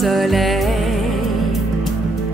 soleil,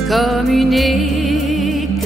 comme une éclaircie,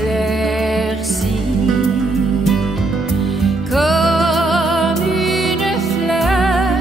comme une fleur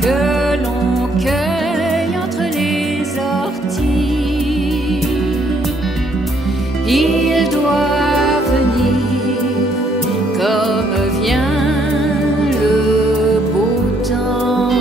que l'on cueille entre les orties. Il doit venir comme vient le beau temps.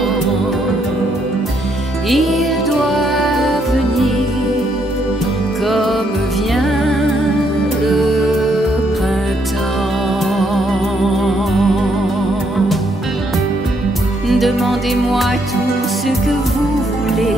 Demandez-moi tout ce que vous voulez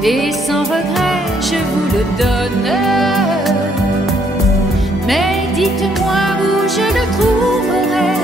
et sans regret je vous le donne. Mais dites-moi où je le trouverai,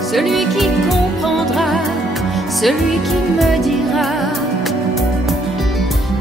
celui qui comprendra, celui qui me dira.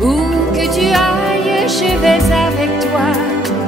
Où que tu ailles, je vais avec toi,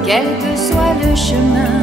quel que soit le chemin,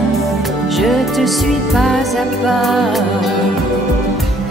je te suis pas à pas.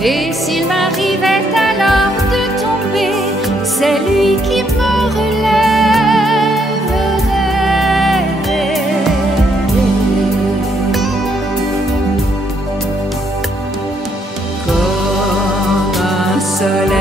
Et s'il m'arrivait alors de tomber, c'est lui qui me relèverait. Comme un soleil,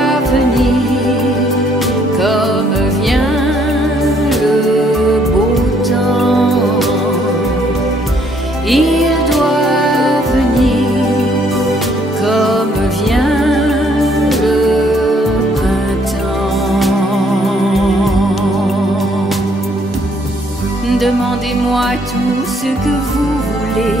Demandez-moi tout ce que vous voulez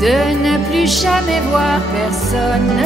de ne plus jamais voir personne,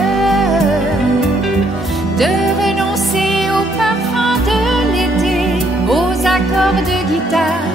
de renoncer au parfum de l'été, aux accords de guitare,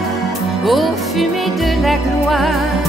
aux fumées de la gloire.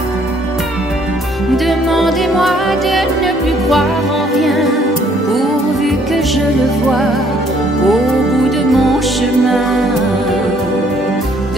Demandez-moi de ne plus croire en rien, pourvu que je le vois au bout de mon chemin.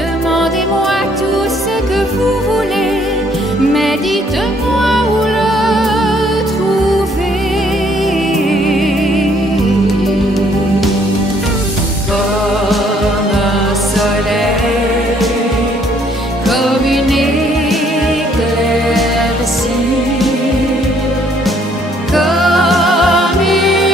Demandez-moi tout ce que vous voulez, mais dites-moi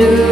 do.